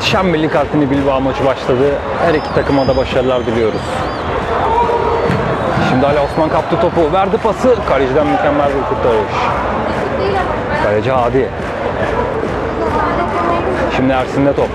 Evet, Şenbirlik Altini Bilbao maçı başladı. Her iki takıma da başarılar diliyoruz. Şimdi Ali Osman kaptı topu, verdi pası. Kaleciden mükemmel bir kurtarış. Kaleci Hadi. Şimdi Ersin'de top.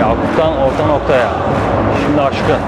Yakup'tan orta noktaya. Şimdi Aşkın.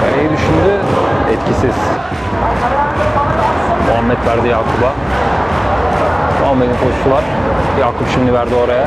Kaleyi düşündü, etkisiz. Muhammed verdi Yakup'a. Muhammed'in koşusu var. Yakup şimdi verdi oraya.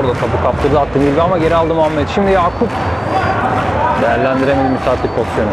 Orada topu kaptırdı attı gibi ama geri aldı Muhammed. Şimdi Yakup değerlendiremedi müsaitlik pozisyonu.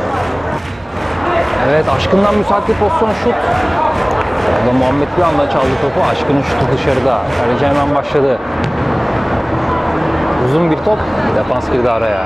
Evet Aşkın'dan müsaitlik pozisyonu şut. Orada Muhammed bir anda çaldı topu. Aşkın'ın şutu dışarıda. Kaleci hemen başladı. Uzun bir top. Defans girdi araya.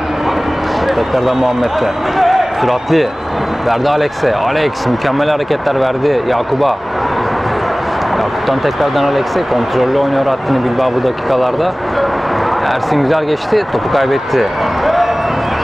Tekrardan Muhammed'le. Süratli. Verdi Alex'e. Alex mükemmel hareketler verdi Yakup'a. Yakup'tan tekrardan Alex'e. Kontrollü oynuyor hattını Bilbao bu dakikalarda. Ersin güzel geçti. Topu kaybetti.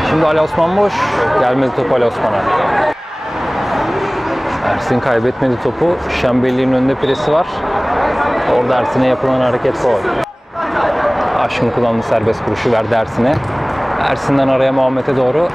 Şimdi Ali Osman boş. Gelmedi topu Ali Osman'a. Ersin kaybetmedi topu. Şembelli'nin önünde presi var. Orada Ersin'e yapılan hareket gol. Aşkın kullandı serbest vuruşu verdi Ersin'e. Ersin'den araya Muhammed'e doğru.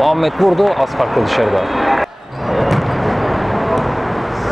Muhammed vurdu. Az farklı dışarıda.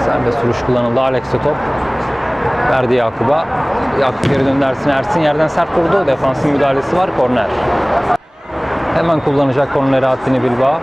Serbest vuruş kullanıldı. Alex'e top. Verdi Yakup'a. Yakup geri döndü. Ersin yerden sert vurdu. Defansın müdahalesi var. Korner. Hemen kullanacak korneri Hattini Bilbao.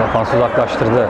Defans uzaklaştırdı.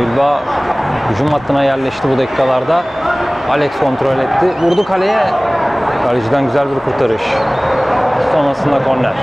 Bilbao hücum hattına yerleşti bu dakikalarda. Alex kontrol etti. Vurdu kaleye. Kaleciden güzel bir kurtarış. Sonrasında korner.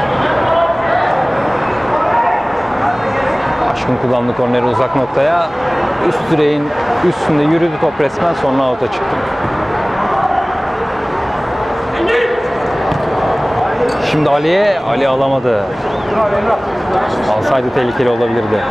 Aşkın kullandı korneri uzak noktaya. Üst direğin üstünde yürüdü top resmen sonra out'a çıktı. Şimdi Ali'ye, Ali alamadı. Alsaydı tehlikeli olabilirdi.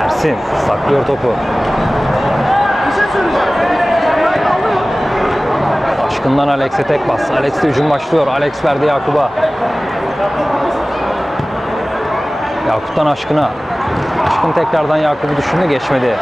Ersin saklıyor topu. Aşkından Alex'e tek bas. Alex de hücum başlıyor. Alex verdi Yakup'a. Yakup'tan Aşkın'a. Aşkın tekrardan Yakup'u düşündü geçmedi.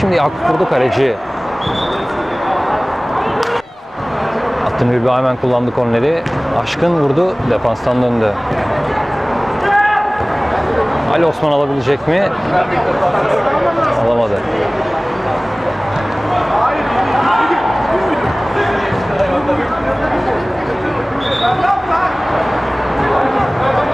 Şimdi Yakup vurdu kaleci. Attın Bilbao hemen kullandı korneri. Aşkın vurdu. Defanstan döndü. Ali Osman alabilecek mi? Alamadı.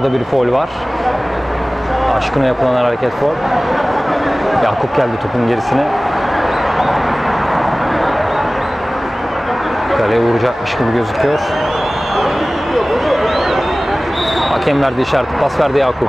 Orada bir foul var. Aşkına yapılan hareket foul. Yakup geldi topun gerisine. Kaleye vuracakmış gibi gözüküyor. Hakem verdi işareti, pas verdi Yakup.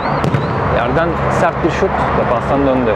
Yerden sert bir şut, defanstan döndü.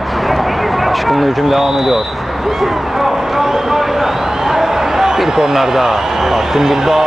Aşkın'la hücum devam ediyor. Bir korner daha. Artin Bilbao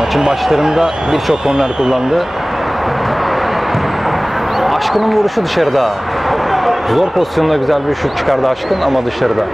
maçın başlarında birçok korner kullandı. Aşkın'ın vuruşu dışarıda. Zor pozisyonda güzel bir şut çıkardı Aşkın ama dışarıda.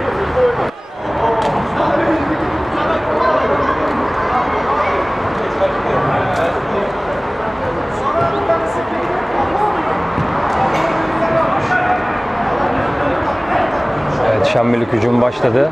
Evet Şembirlik hücum başladı.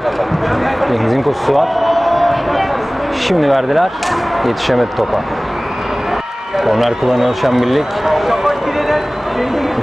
Cengiz'in koşusu var. Şimdi verdiler. Yetişemedi topa. Korner kullanıyor Şembirlik.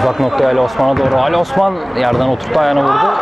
Uzak noktaya Ali Osman'a doğru. Ali Osman yerden oturttu ayağına vurdu.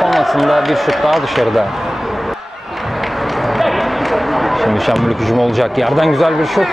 Sonrasında bir şut daha dışarıda. Şimdi Şembirlik hücum olacak. Yerden güzel bir şut.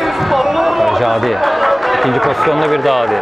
Kaleci. İkinci pozisyonda bir daha Adi.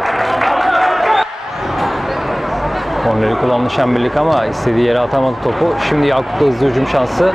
Korneri kullandı Şembirlik ama istediği yere atamadı topu. Şimdi Yakup'ta hızlı hücum şansı.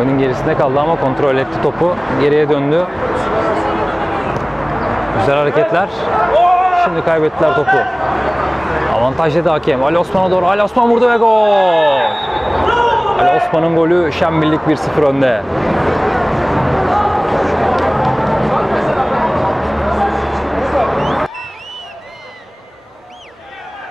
Muhammed'in gerisinde kaldı ama kontrol etti topu. Geriye döndü. Güzel hareketler. Şimdi kaybettiler topu. Avantaj dedi hakem. Ali Osman'a doğru. Ali Osman vurdu ve gol. Ali Osman'ın golü Şembirlik 1-0 önde.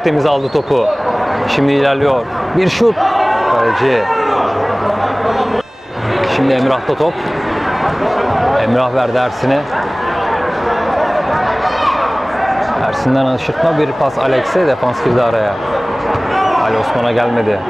Çok temiz aldı topu. Şimdi ilerliyor. Bir şut. Kaleci. Şimdi Emrah'ta top. Emrah verdi Ersin'e. Ersin'den aşırtma bir pas Alex'e defans girdi araya. Ali Osman'a gelmedi.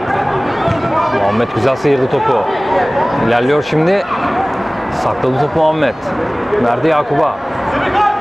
Muhammed güzel sıyırdı topu. İlerliyor şimdi. Sakladı topu Muhammed. Verdi Yakup'a.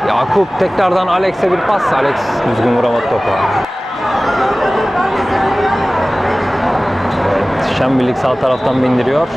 Yakup tekrardan Alex'e bir pas. Alex düzgün vuramadı topa. Evet, Şenbirlik sağ taraftan bindiriyor.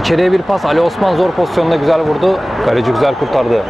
İçeriye bir pas. Ali Osman zor pozisyonda güzel vurdu. Kaleci güzel kurtardı.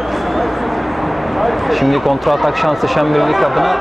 Şimdi kontra atak şansı Şenbirlik adına.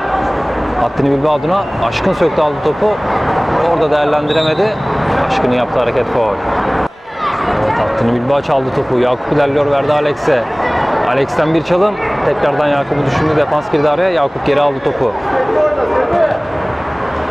Hattini Bilbao adına. Aşkın söktü aldı topu. Orada değerlendiremedi. Aşkın'ın yaptığı hareket faul. Evet Hattini Bilbao çaldı topu. Yakup ilerliyor verdi Alex'e. Alex'ten bir çalım. Tekrardan Yakup'u düşündü. Defans girdi araya. Yakup geri aldı topu.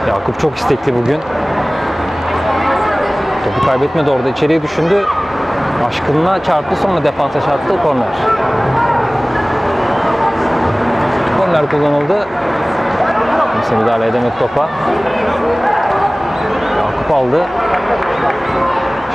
Yakup çok istekli bugün. Topu kaybetmedi orada. İçeriye düşündü. Aşkın'la çarptı sonra defansa çarptı. Korner. Korner kullanıldı. Kimse müdahale edemedi topa. Yakup aldı.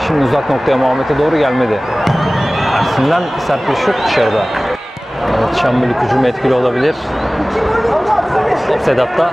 Şimdi uzak noktaya Muhammed'e doğru gelmedi. Ersin'den sert bir şut dışarıda. Evet, Şambilik hücum etkili olabilir. Sedat'ta.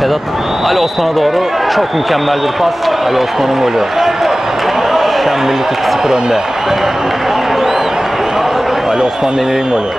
Sedat Ali Osman'a doğru çok mükemmel bir pas. Ali Osman'ın golü. Şambilik 2-0 önde. Ali Osman Demir'in golü.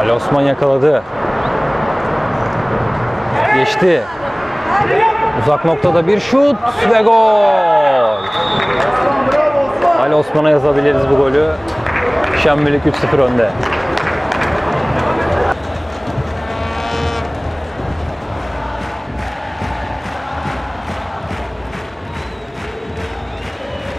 Ali Osman yakaladı. Geçti. Uzak noktada bir şut ve gol. Ali Osman'a yazabiliriz bu golü. Şenbilik 3-0 önde.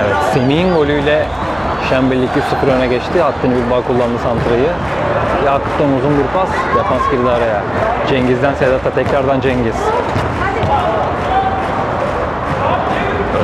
Evet, Semih'in golüyle Şenbirlik 3-0 öne geçti. Hattını bir bağ kullandı santrayı. Yakup'tan uzun bir pas. Defans girdi araya. Cengiz'den Sedat'a tekrardan Cengiz.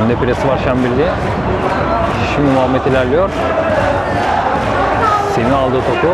Önde presi var Şenbirli'ye. Şimdi Muhammed ilerliyor. Semih aldı topu.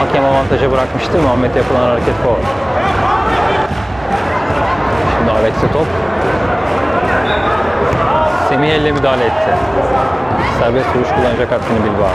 Hakem avantaja bırakmıştı. Muhammed yapılan hareket faul. Şimdi Alex'e top. Semih elle müdahale etti. Serbest vuruş kullanacak hakkını Bilbao.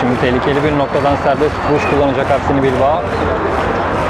Şimdi tehlikeli bir noktadan serbest vuruş kullanacak hakkını Bilbao.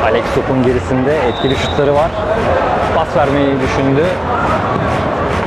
Alex topun gerisinde etkili şutları var. Pas vermeyi düşündü.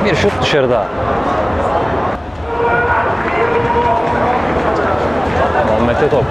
Bir şut dışarıda. Muhammed'e top.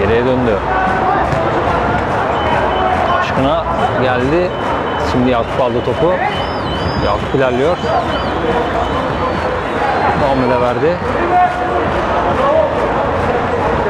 Geriye döndü. Aşkına geldi. Şimdi Yakup aldı topu. Yakup ilerliyor. Muhammed'e verdi.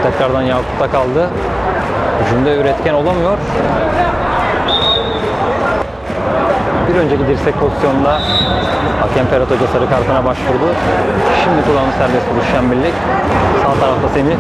Tekrardan Yakup'ta kaldı. Hücumda üretken olamıyor. Bir önceki dirsek pozisyonunda hakem Ferhat Hoca sarı kartına başvurdu. Şimdi kullandı serbest vuruş Şenbirlik. Sağ tarafta Semih.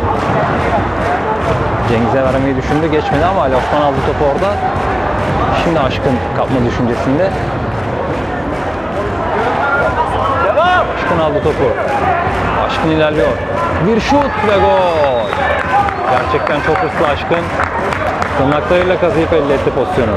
Cengiz'e vermeyi düşündü. Geçmedi ama Ali Osman aldı topu orada. Şimdi Aşkın kapma düşüncesinde. Aşkın aldı topu. Aşkın ilerliyor. Bir şut ve gol. Gerçekten çok hırslı Aşkın. Tırnaklarıyla kazıyıp elde etti pozisyonu.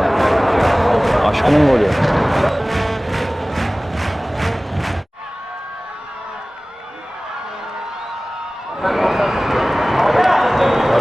Aşkın'ın golü.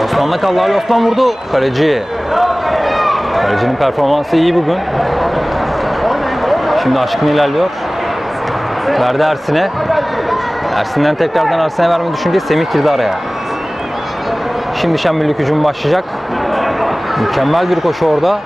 Osman'la kaldı. Ali Osman vurdu. Kaleci. Kalecinin performansı iyi bugün. Şimdi Aşkın ilerliyor. Verdi Ersin'e. Ersin'den tekrardan Ersin'e verme düşünce Semih girdi araya. Şimdi Şenbirlik hücum başlayacak. Mükemmel bir koşu orada.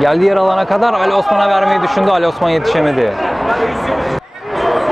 Geldiği yer alana kadar Ali Osman'a vermeyi düşündü. Ali Osman yetişemedi.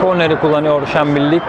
Korneri kullanıyor Şenbirlik.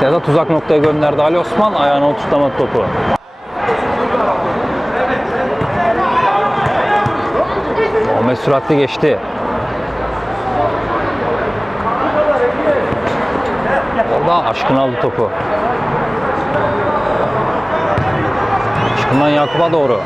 Sedat uzak noktaya gönderdi. Ali Osman ayağına oturtamadı topu. Muhammed süratli geçti. Orada Aşkın aldı topu. Yakından Yakup'a doğru.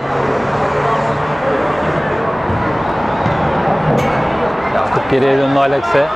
Yakup geriye döndü Alex'e.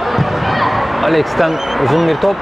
Alex'ten uzun bir top.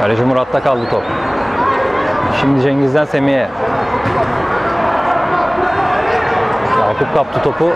Kaleci Murat'ta kaldı top. Şimdi Cengiz'den Semih'e. Yakup kaptı topu.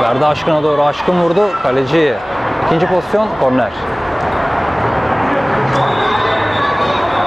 Verdi Aşkın'a doğru. Aşkın vurdu. Kaleci. İkinci pozisyon korner.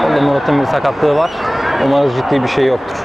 Orada Murat'ın bir sakatlığı var. Umarız ciddi bir şey yoktur.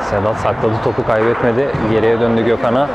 Sedat sakladı topu kaybetmedi. Geriye döndü Gökhan'a.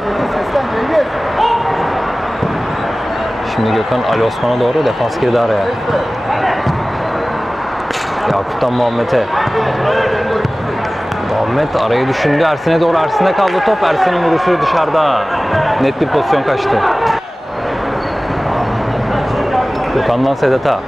Şimdi Gökhan Ali Osman'a doğru defans girdi araya. Yakup'tan Muhammed'e. Muhammed arayı düşündü. Ersin'e doğru. Ersin'e kaldı top. Ersin'in vuruşu dışarıda. Net bir pozisyon kaçtı. Gökhan'dan Sedat'a.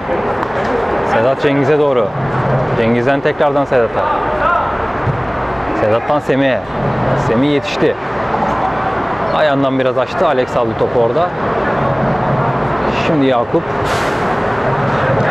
Sedat Cengiz'e doğru. Cengiz'den tekrardan Sedat'a. Sedat'tan Semih'e. Semih yetişti. Ayağından biraz açtı. Alex aldı topu orada. Şimdi Yakup.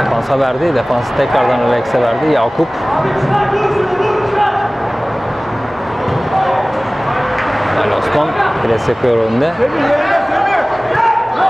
Defansa verdi. Defansı tekrardan Alex'e verdi. Yakup. Ali Osman pres yapıyor önünde.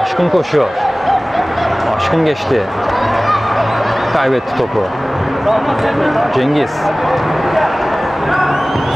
Aşkın koşuyor. Aşkın geçti. Kaybetti topu. Cengiz.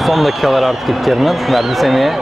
Son dakikalar artık ilk yarının. Verdi Semih'e.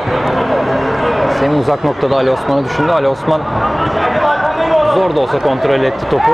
Semih uzak noktada Ali Osman'ı düşündü. Ali Osman zor da olsa kontrol etti topu.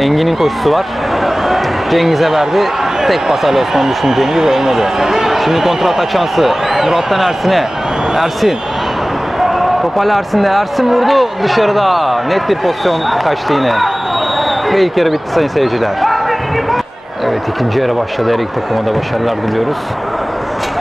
Engin'in koşusu var. Cengiz'e verdi. Tek pas Ali Osman düşündü Cengiz olmadı. Şimdi kontra atak şansı. Murat'tan Ersin'e. Ersin. Topal Ersin'de. Ersin vurdu dışarıda. Net bir pozisyon kaçtı yine. Ve ilk yarı bitti sayın seyirciler. Evet ikinci yarı başladı. Her iki takıma da başarılar diliyoruz.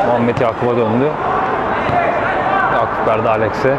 Muhammed Yakup'a döndü. Yakup verdi Alex'e.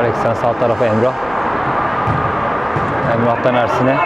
Alex'ten sağ tarafa Emrah. Emrah'tan Ersin'e.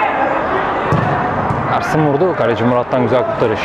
Ersin vurdu. Kaleci Murat'tan güzel kurtarış.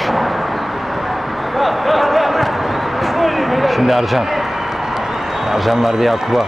Şimdi Ercan. Ercan verdi Yakup'a.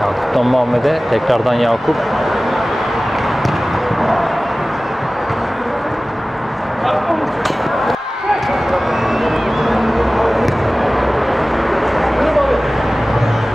Yakup'tan Muhammed'e. Tekrardan Yakup.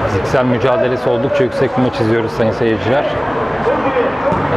Fiziksel mücadelesi oldukça yüksek bir maç izliyoruz sayın seyirciler.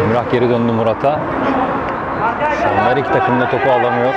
Emrah geri döndü Murat'a. Her iki takım da topu alamıyor.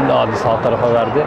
Şimdi Adi sağ tarafa verdi.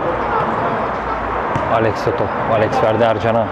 Alex'e top. Alex verdi Ercan'a.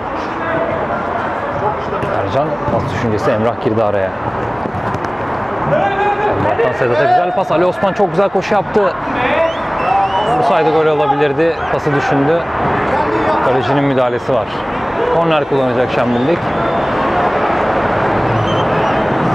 Ercan pas düşüncesi Emrah girdi araya. Emrah'tan Sedat'a güzel pas. Ali Osman çok güzel koşu yaptı. Vursaydı gol olabilirdi. Pası düşündü. Kalecinin müdahalesi var. Korner kullanacak Şemdinlik.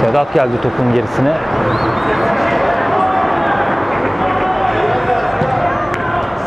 Sedat geldi topun gerisine.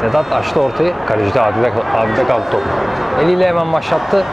Sedat açtı ortayı. Kalecide Adi'de, Adi'de kaldı top. Eliyle hemen başlattı.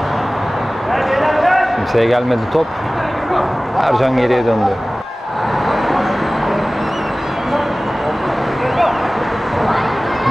Kimseye gelmedi top. Ercan geriye döndü.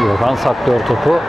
Gökhan saklıyor topu.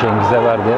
Cengiz'e verdi.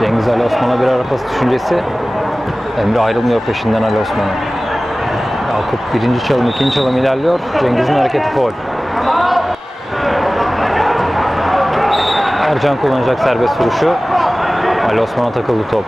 Cengiz Ali Osman'a bir ara pas düşüncesi. Emre ayrılmıyor peşinden Ali Osman'a. Yakup birinci çalım, ikinci çalım ilerliyor. Cengiz'in hareketi foul. Ercan kullanacak serbest vuruşu. Ali Osman'a takıldı top.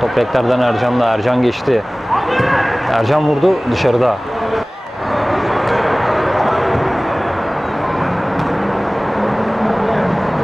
Top beklerden Ercan'da. Ercan geçti. Ercan vurdu dışarıda.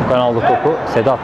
Okan aldı topu. Sedat.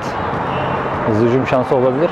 Hızlı hücum şansı olabilir.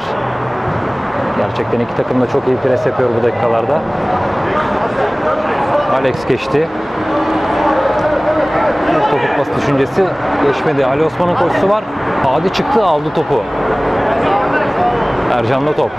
Gerçekten iki takım da çok iyi pres yapıyor bu dakikalarda. Alex geçti. Bir topuk pas düşüncesi geçmedi. Ali Osman'ın koşusu var. Adi çıktı aldı topu. Ercan'da top.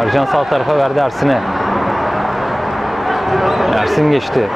Ercan sağ tarafa verdi Ersin'e. Ersin geçti.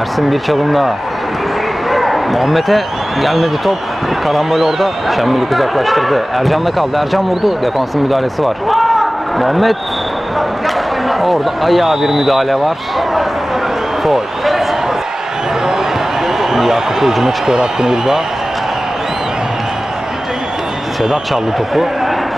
Ersin bir çalım daha. Muhammed'e gelmedi top. Karambol orada. Şembilik uzaklaştırdı. Ercan'da kaldı. Ercan vurdu. Defansın müdahalesi var. Muhammed orada ayağa bir müdahale var. Foul. Şimdi Yakup hücuma çıkıyor hakkını Bilbao. Sedat çaldı topu.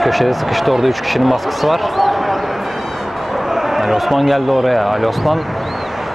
Köşede sıkıştı orada 3 kişinin baskısı var. Ali Osman geldi oraya. Ali Osman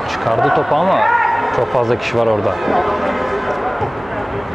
çıkardı topu ama çok fazla kişi var orada.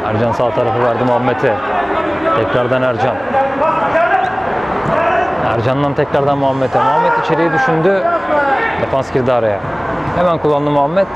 Ercan sağ tarafı verdi Muhammed'e. Tekrardan Ercan. Ercan'dan tekrardan Muhammed'e. Muhammed içeriye düşündü. Defans girdi araya. Hemen kullandı Muhammed.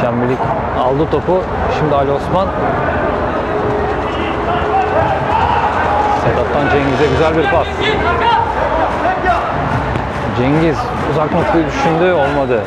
Şembilik aldı topu. Şimdi Ali Osman. Sedat'tan Cengiz'e güzel bir pas. Cengiz uzak noktayı düşündü. Olmadı.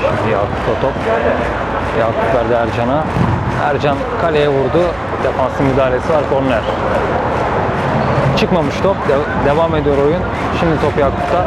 Şimdi Yakup'ta top. Yakup verdi Ercan'a. Ercan kaleye vurdu. Defansın müdahalesi var. Korner. Çıkmamış top. De- devam ediyor oyun. Şimdi top Yakup'ta.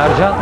Ercan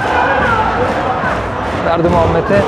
verdi Muhammed'e.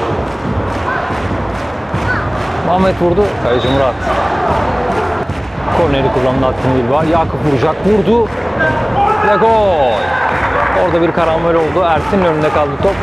Muhammed vurdu. Kaleci Murat. Korneri kullandı Attin Bilbao. Yakup vuracak. Vurdu. Ve gol. Orada bir karambol oldu. Ersin'in önünde kaldı top.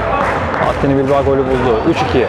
Attin Bilbao golü buldu. 3-2.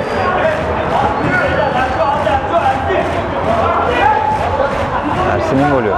Ersin'in golü.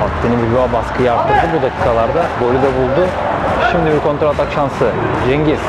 Hattini Bilbao baskıyı arttırdı bu dakikalarda. Golü de buldu. Şimdi bir kontrol atak şansı. Cengiz.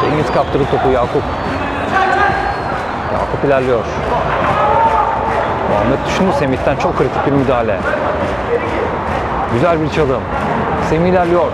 Cengiz kaptırdı topu Yakup. Yakup ilerliyor. Muhammed düşündü Semih'ten çok kritik bir müdahale. Güzel bir çalım. Semih ilerliyor.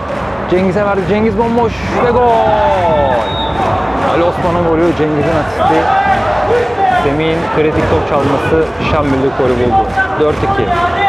Cengiz'e verdi. Cengiz bomboş ve gol. Ali Osman'ın golü, Cengiz'in asisti. Semih'in kritik top çalması Şambirlik golü buldu. 4-2.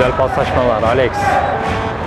Güzel paslaşmalar Alex.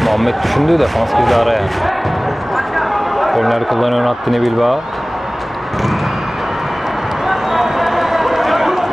Muhammed düşündü defans girdi araya. Korner kullanıyor Hattini Bilbao.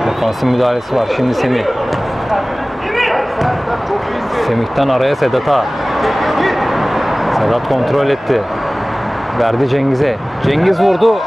Defansın müdahalesi var. Şimdi Semih. Semih'ten araya Sedat'a. Sedat kontrol etti. Verdi Cengiz'e. Cengiz vurdu.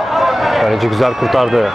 Kaleci güzel kurtardı.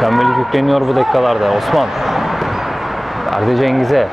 Şambelik yükleniyor bu dakikalarda. Osman. Verdi Cengiz'e.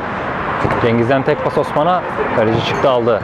Cengiz'den tek pas Osman'a. Kaleci çıktı aldı.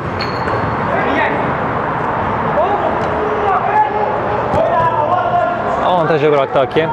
Avantaja bıraktı hakem.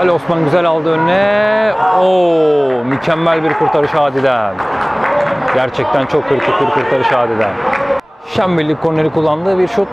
Ali Osman güzel aldı önüne. Oo, mükemmel bir kurtarış Hadi'den. Gerçekten çok kritik bir kurtarış Hadi'den. Şembirlik korneri kullandığı bir şut.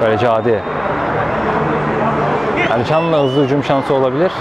Kaleci Hadi. Ercan'la hızlı hücum şansı olabilir.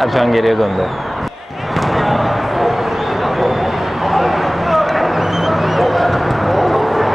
Ercan geriye döndü.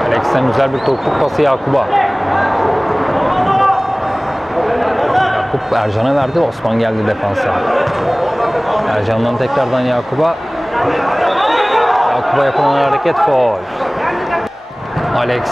Alex'ten güzel bir topluk pası Yakup'a. Yakup Ercan'a verdi. Osman geldi defansa. Ercan'dan tekrardan Yakup'a. Yakup'a yapılan hareket foul. Alex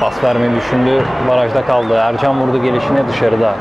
pas vermeyi düşündü. Barajda kaldı. Ercan vurdu gelişine dışarıda.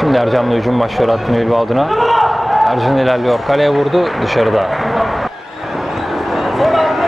Şimdi Ercan'la hücum başlıyor Attin Bilbao adına. Ercan ilerliyor. Kaleye vurdu dışarıda.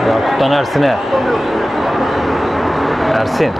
Yakup'tan Ersin'e. Ersin.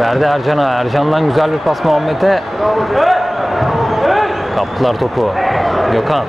Verdi Ercan'a. Ercan'dan güzel bir pas Muhammed'e. Kaptılar topu. Gökhan.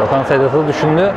Gökhan Sedat'ı düşündü.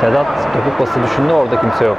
Sedat topuk pası düşündü. Orada kimse yok.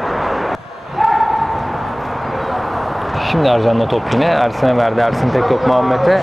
Şimdi Ercan'la top yine. Ersin'e verdi. Ersin tek top Muhammed'e.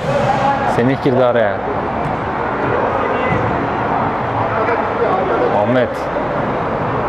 Semih girdi araya. Muhammed.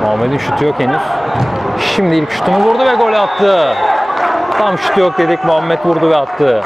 Muhammed'in şutu yok henüz. Şimdi ilk şutunu vurdu ve gol attı. Tam şutu yok dedik. Muhammed vurdu ve attı.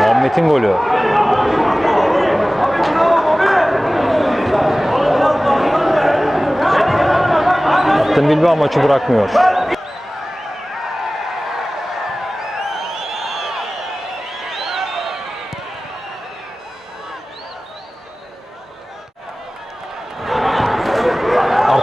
Muhammed'in golü. Attın Bilbao maçı bırakmıyor.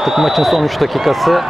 Artık maçın son 3 dakikası.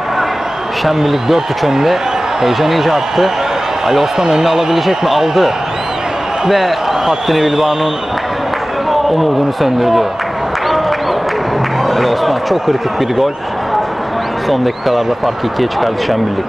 Şembilik 4-3 önde. Heyecan iyice arttı. Ali Osman önüne alabilecek mi? Aldı. Ve Hattini Bilbao'nun umudunu söndürdü. Ali Osman çok kritik bir gol. Son dakikalarda farkı ikiye çıkardı Şembilik.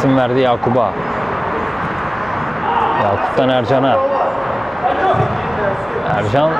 Ersin verdi Yakup'a. Yakup'tan Ercan'a. Ercan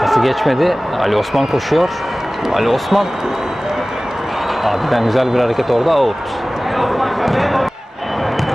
pası geçmedi. Ali Osman koşuyor. Ali Osman. Abiden güzel bir hareket orada out.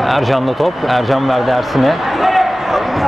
Ercan'da top. Ercan verdi Ersin'e.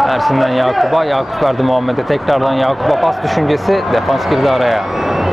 Ersin'den Yakup'a. Yakup verdi Muhammed'e. Tekrardan Yakup'a pas düşüncesi. Defans girdi araya.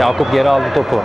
Yakup geri aldı topu.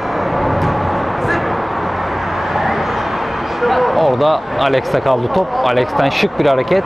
Orada Alex'te kaldı top. Alex'ten şık bir hareket.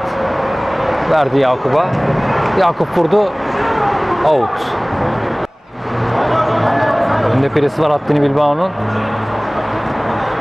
Verdi Yakup'a. Yakup vurdu. Out. Önde presi var Hattini Bilbao'nun.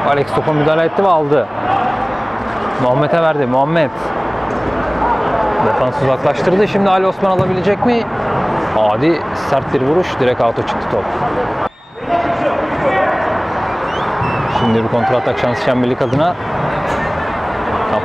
Alex topa müdahale etti ve aldı. Muhammed'e verdi. Muhammed. Defans uzaklaştırdı. Şimdi Ali Osman alabilecek mi? Adi sert bir vuruş. Direkt out'a çıktı top. Şimdi bir kontra atak şansı Şembelik adına.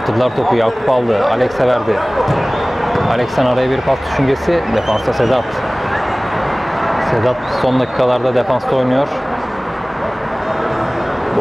Kaptırdılar topu. Yakup aldı. Alex'e verdi. Alex'ten araya bir pas düşüncesi. Defansta Sedat. Sedat son dakikalarda defansta oynuyor.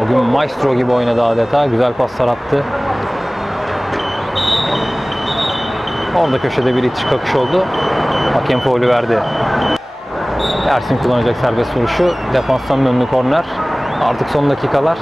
Bugün maestro gibi oynadı adeta. Güzel paslar attı. Orada köşede bir itiş kakış oldu. Hakem faulü verdi. Ersin kullanacak serbest vuruşu. Defanstan döndü korner. Artık son dakikalar.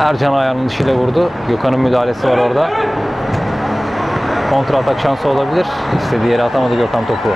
Ercan ayağının dışıyla vurdu. Gökhan'ın müdahalesi var orada. Kontra atak şansı olabilir. İstediği yere atamadı Gökhan topu.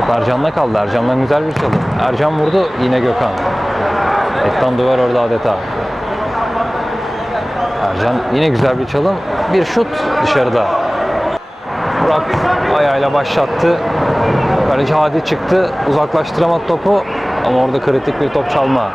Top Ercan'la kaldı. Ercan'dan güzel bir çalım. Ercan vurdu. Yine Gökhan. Ettan duvar orada adeta. Ercan yine güzel bir çalım. Bir şut dışarıda. Burak ayağıyla başlattı. Kaleci Hadi çıktı. Uzaklaştıramadı topu. Ama orada kritik bir top çalma.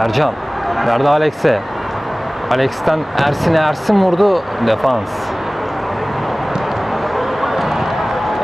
Ercan. Verdi Alex'e. Alex'ten Ersin'e Ersin vurdu. Defans.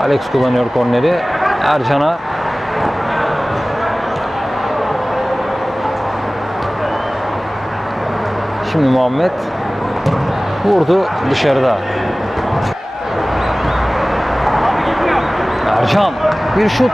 Alex kullanıyor korneri. Ercan'a Şimdi Muhammed vurdu dışarıda. Ercan bir şut.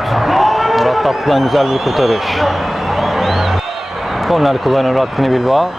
Murat Tatlı'dan güzel bir kurtarış. Korner kullanıyor Hattini Bilbao.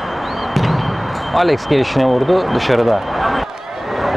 Alex gelişine vurdu dışarıda.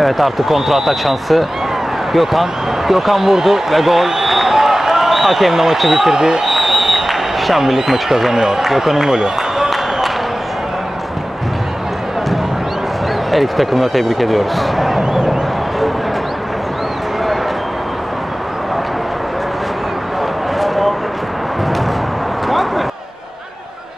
Evet artık kontra atak şansı. Gökhan. Gökhan vurdu ve gol. Hakem maçı bitirdi. Şambilik maçı kazanıyor. Gökhan'ın golü. Her iki takımı da tebrik ediyoruz.